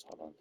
잘하네.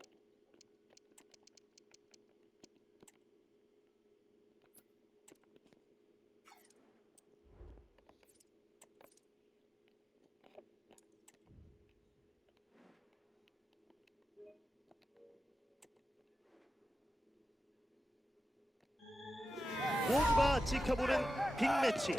모두가 지켜보는 빅매치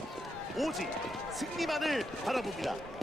오직 승리만을 바라봅니다.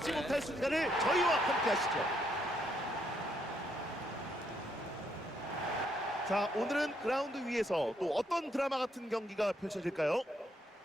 잊지 못할 순간을 저희와 함께 하시죠. 자, 오늘은 그라운드 위에서 또 어떤 드라마 같은 경기가 펼쳐질까요?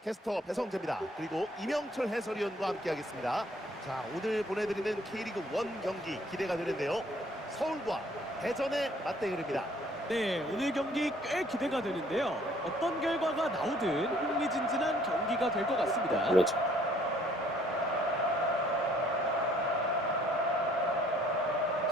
캐스터 배성재입니다. 그리고 이명철 해설위원과 함께 하겠습니다. 자, 오늘 보내드리는 K리그 1 경기 기대가 되는데요. 서울과 대전의 맞대결입니다. 네, 오늘 경기 꽤 기대가 되는데요. 어떤 결과가 나오든 흥미진진한 경기가 될 것 같습니다. 그렇죠.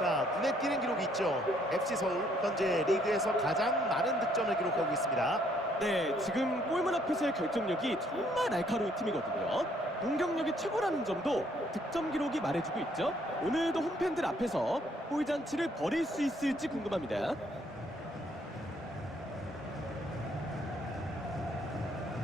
자, 눈에 띄는 기록이 있죠. FC 서울 현재 리그에서 가장 많은 득점을 기록하고 있습니다. 네, 지금 골문 앞에서의 결정력이 정말 날카로운 팀이거든요. 공격력이 최고라는 점도 득점 기록이 말해주고 있죠. 오늘도 홈팬들 앞에서 골잔치를 벌일 수 있을지 궁금합니다.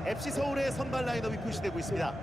FC 서울의 선발 라인업이 표시되고 있습니다.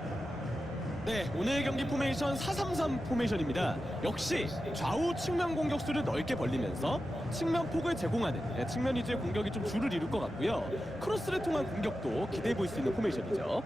네, 오늘 경기 포메이션 433 포메이션입니다. 역시 좌우 측면 공격수를 넓게 벌리면서 측면 폭을 제공하는 네, 측면 위주의 공격이 좀 주를 이룰 것 같고요. 크로스를 통한 공격도 기대해 볼 수 있는 포메이션이죠.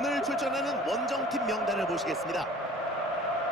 오늘 출전하는 원정팀 명단을 보시겠습니다.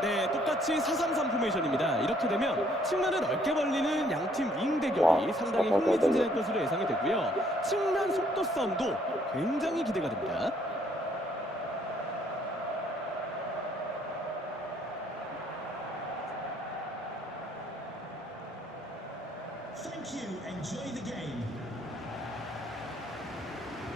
네, 똑같이 433 포메이션입니다. 이렇게 되면 측면을 넓게 벌리는 양팀 윙 대결이 와, 상당히 흥미진진할 것으로 예상이 되고요. 측면 속도 싸움도 굉장히 기대가 됩니다.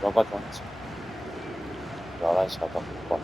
좀 하지. 11시 갔다 올것 같아.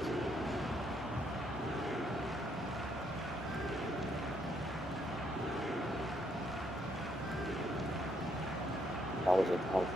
나오지, 나오지.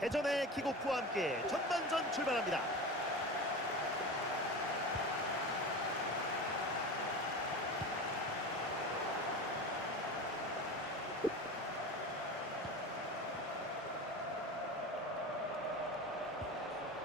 대전의 킥오프와 함께 전반전 출발합니다.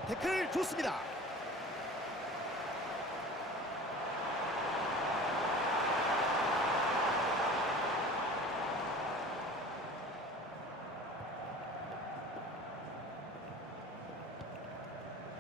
태클 좋습니다.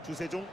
주세종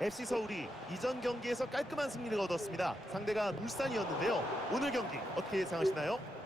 FC 서울이 이전 경기에서 깔끔한 승리를 얻었습니다. 상대가 울산이었는데요. 오늘 경기 어떻게 예상하시나요?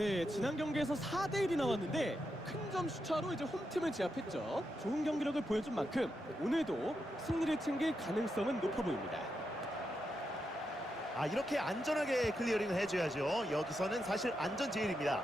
네, 지난 경기에서 4대 1이 나왔는데 큰 점 수 차로 이제 홈팀을 제압했죠. 좋은 경기력을 보여준 만큼 오늘도 승리를 챙길 가능성은 높아 보입니다. 아 이렇게 안전하게 클리어링을 해줘야죠. 여기서는 사실 안전 제일입니다.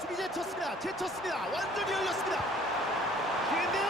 수비 제쳤습니다. 제쳤습니다. 완전히 열렸습니다. 기회인데요.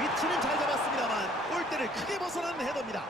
위치는 잘 잡았습니다 만 골대를 크게 벗어나는 헤더입니다.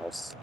나이스.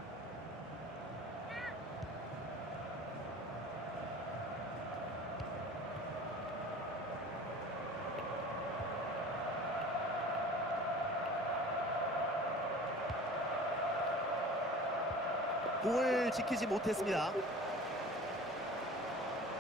공을 지키지 못했습니다.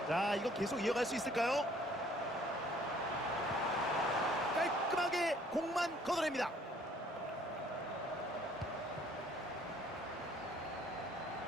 자, 이거 계속 이어갈 수 있을까요? 깔끔하게 공만 걷어냅니다.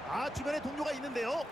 아, 주변에 동료가 있는데요.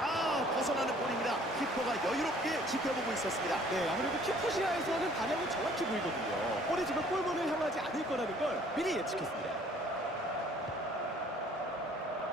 아, 벗어나는 볼입니다. 키퍼가 여유롭게 지켜보고 있었습니다. 네, 아무래도 키퍼 시야에서는 방향이 정확히 보이거든요. 볼이 지금 골문을 향하지 않을 거라는 걸 미리 예측했습니다.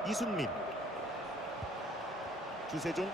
이순민 주세종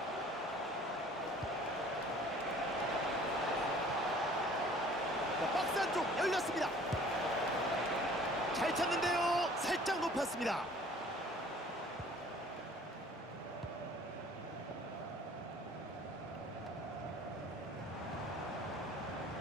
있습니다. 잘 찼는데요. 살짝 높았습니다.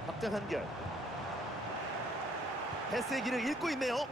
박장 한결. 패스의 길을 잃고 있네요.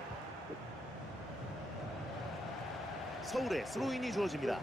서울에 스로인이 주어집니다.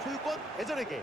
소유권 대전에게.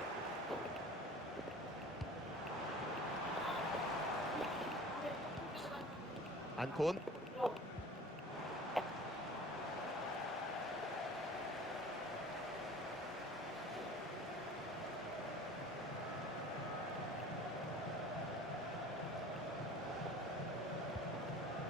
안톤.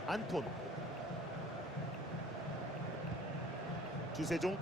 안톤. 주세종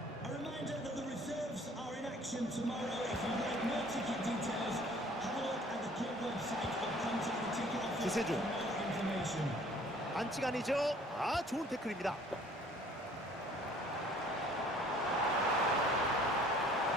are in action tomorrow. If you'd like more ticket details, have a look at the club website or contact the ticket office 주세종 for more information. 반칙 아니죠? 아 좋은 태클입니다.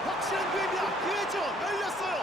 확실한 기회입니다. 기회죠. 열렸어요.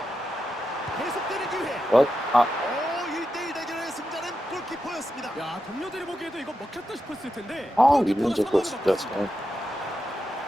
계속되는 기회. 어? 아, 오 1대1 대결의 승자는 골키퍼였습니다. 야 동료들이 보기에도 이거 먹혔다 싶었을 텐데. 아, 이분 저거 진짜 바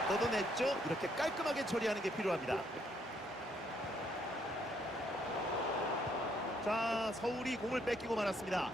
걷어냈죠. 이렇게 깔끔하게 처리하는 게 필요합니다. 자 서울이 공을 뺏기고 말았습니다.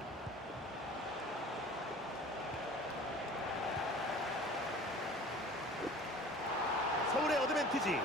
서울의 어드밴티지.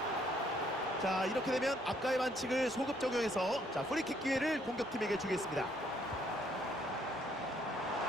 자 이렇게 되면 아까의 반칙을 소급 적용해서 자 프리킥 기회를 공격팀에게 주겠습니다.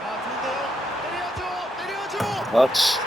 아 좋은데요. 때려야죠. 아치. 골! 선제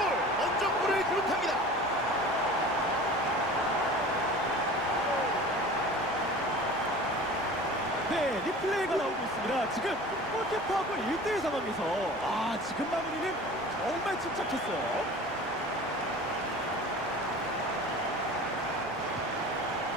선제골. 먼저 골을 기록합니다. 네, 리플레이가 나오고 있습니다. 지금 골키퍼하고 1대1 상황에서 아 지금 마무리는 정말 침착했어요.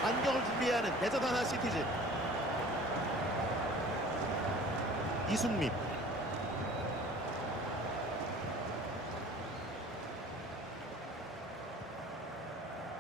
반격을 준비하는 대전 하나 시티즌. 이순민.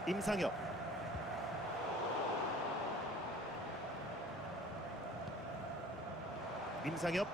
임상혁. 임상혁.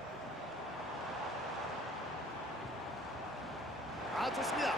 아 좋습니다.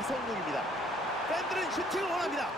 이성용입니다. 팬들은 슈팅을 원합니다.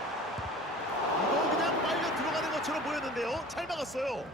이거 그냥 빨려 들어가는 것처럼 보였는데요. 잘 막았어요.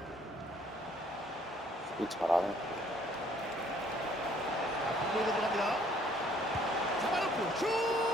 이 잘하네. 골로 들어갑니다. 잡아놓고 슛!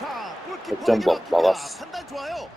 막힙니다. 막았어. 판단 좋아요.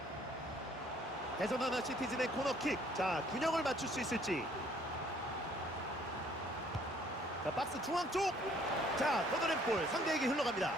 대전 하나 시티즌의 코너킥. 자, 균형을 맞출 수 있을지. 자, 박스 중앙 쪽. 자, 걷어낸 볼 상대에게 흘러갑니다.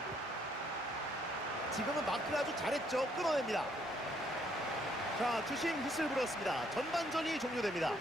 지금은 마크를 아주 잘했죠. 끊어냅니다. 자, 주심 휘슬 불었습니다. 전반전이 종료됩니다.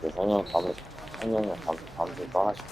그 성형 감 을, 성형형 감, 감을 떠나시고.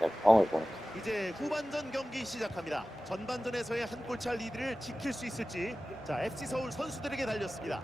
내 펑을 보니까. 이제 후반전 경기 시작합니다. 전반전에서의 한 골차 리드를 지킬 수 있을지 자 FC 서울 선수들에게 달렸습니다.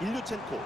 일루첸코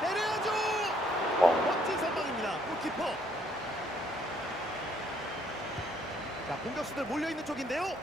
때려야죠. 어, 멋진 선방입니다. 골키퍼. 자 공격수들 몰려 있는 쪽인데요.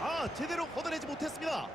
아 제대로 걷어내지 못했습니다.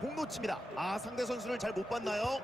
공 놓칩니다. 아 상대 선수를 잘 못 봤나요?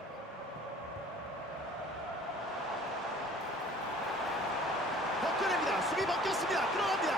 벗겨냅니다. 수비 벗겼습니다. 들어갑니다.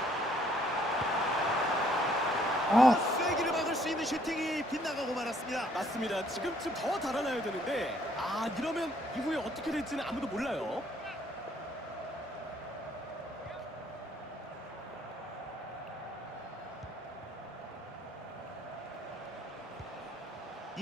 아, 쐐기를 막을 수 있는 슈팅이 빗나가고 말았습니다. 맞습니다. 지금쯤 더 달아나야 되는데 아 이러면 이후에 어떻게 될지는 아무도 몰라요.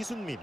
이순민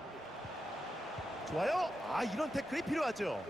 좋아요. 아 이런 태클이 필요하죠.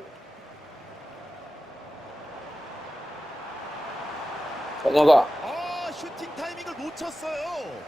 성형아! 아 슈팅 타이밍을 놓쳤어요.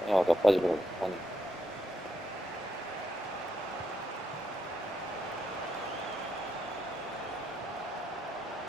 성형아, 너까지 그러고. 아니.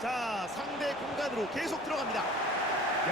자 상대 공간으로 계속 들어갑니다.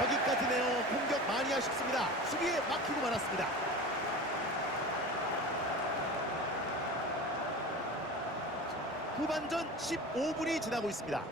여기까지네요. 공격 많이 아쉽습니다. 수비에 막히고 말았습니다. 후반전 15분이 지나고 있습니다.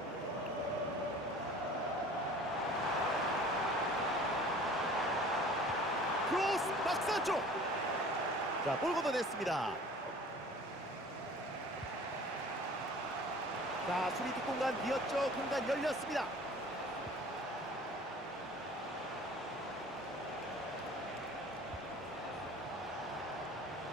크로스 박사 쪽. 자, 볼 걷어냈습니다. 자, 수비 뒷공간 비었죠. 공간 열렸습니다.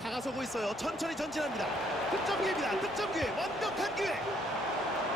자, 다가서고 있어요. 천천히 전진합니다. 득점 기회입니다. 득점 기회. 완벽한 기회.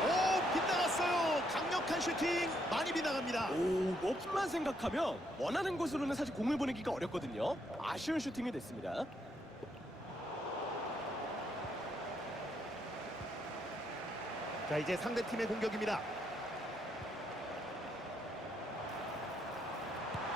오, 빗나갔어요. 강력한 슈팅 많이 빗나갑니다. 오, 높이만 생각하면 원하는 곳으로는 사실 공을 보내기가 어렵거든요. 아쉬운 슈팅이 됐습니다. 자, 이제 상대 팀의 공격입니다.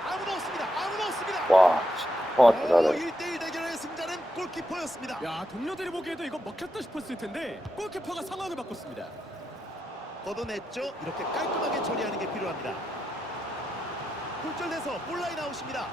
아무도 없습니다. 아무도 없습니다. 와, 슈퍼가 오, 대단해. 1대1 대결의 승자는 골키퍼였습니다. 야, 동료들이 보기에도 이거 먹혔다 싶었을 텐데 골키퍼가 상황을 바꿨습니다. 걷어냈죠. 이렇게 깔끔하게 처리하는 게 필요합니다. 굴절돼서 볼라인 아웃입니다.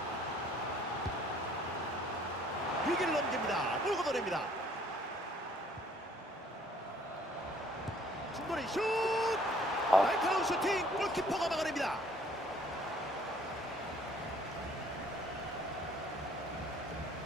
위기를 넘깁니다. 볼 걷어냅니다. 중거리 슛! 아. 날카로운 슈팅 골키퍼가 막아냅니다.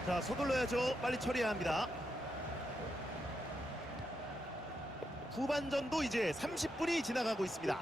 자 서둘러야죠. 빨리 처리해야 합니다. 후반전도 이제 30분이 지나가고 있습니다.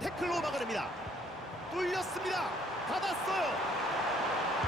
태클로 막아냅니다. 뚫렸습니다. 닫았어요.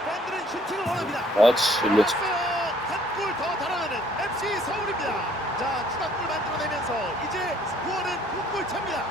팬들은 슈팅을 원합니다. 그렇지, 일로 치- 한골 더 달아나는 FC 서울입니다. 자 추가골 만들어내면서 이제 스코어는 2골 차입니다.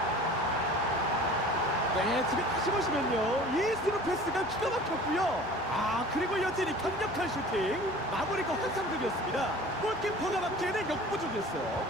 네, 지금 다시 보시면요. 이 스루 패스가 기가 막혔고요. 아, 그리고 여전히 강력한 슈팅. 마무리가 환상적이었습니다. 골키퍼가 막기에는 역부족이었어요.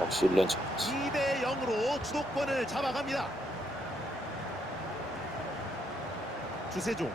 역시 1년 차지. 2대 0으로 주도권을 잡아갑니다. 주세종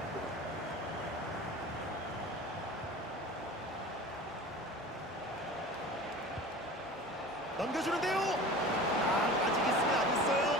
넘겨주는데요. 아, 아직 있습니다. 있어요.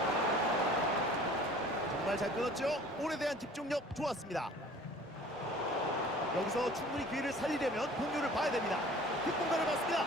정말 잘 끊었죠. 볼에 대한 집중력 좋았습니다. 여기서 충분히 기회를 살리려면 공유를 봐야 됩니다. 뒷공간을 봤습니다.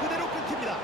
그대로 끊깁니다.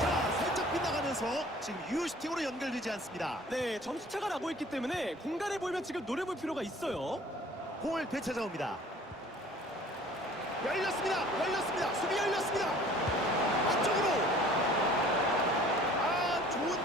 자, 살짝 빗나가면서 지금 유슈팅으로 연결되지 않습니다. 네, 점수차가 나고 있기 때문에 공간에 보이면 지금 노려볼 필요가 있어요. 공을 되찾아옵니다. 열렸습니다. 열렸습니다. 수비 열렸습니다. 안쪽으로.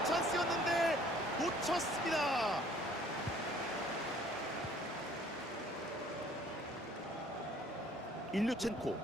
찬스였는데 놓쳤습니다. 일류첸코.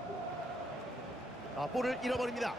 아, 볼을 잃어버립니다.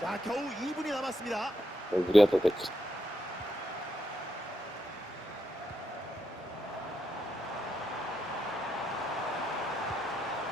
자, 겨우 2분이 남았습니다. 우리가 더 됐지.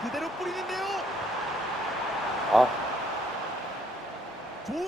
그대로 뿌리는데요. 아,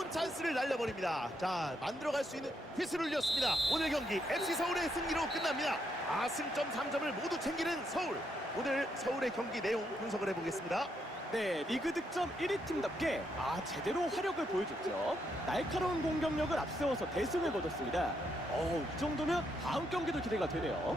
좋은 찬스를 날려버립니다. 자, 만들어갈 수 있는 휘슬을 렸습니다. 오늘 경기 FC 서울의 승리로 끝납니다. 아, 승점 3점을 모두 챙기는 서울. 오늘 서울의 경기 내용 분석을 해보겠습니다. 네, 리그 득점 1위 팀답게 아 제대로 화력을 보여줬죠. 날카로운 공격력을 앞세워서 대승을 거뒀습니다. 어우, 이 정도면 다음 경기도 기대가 되네요.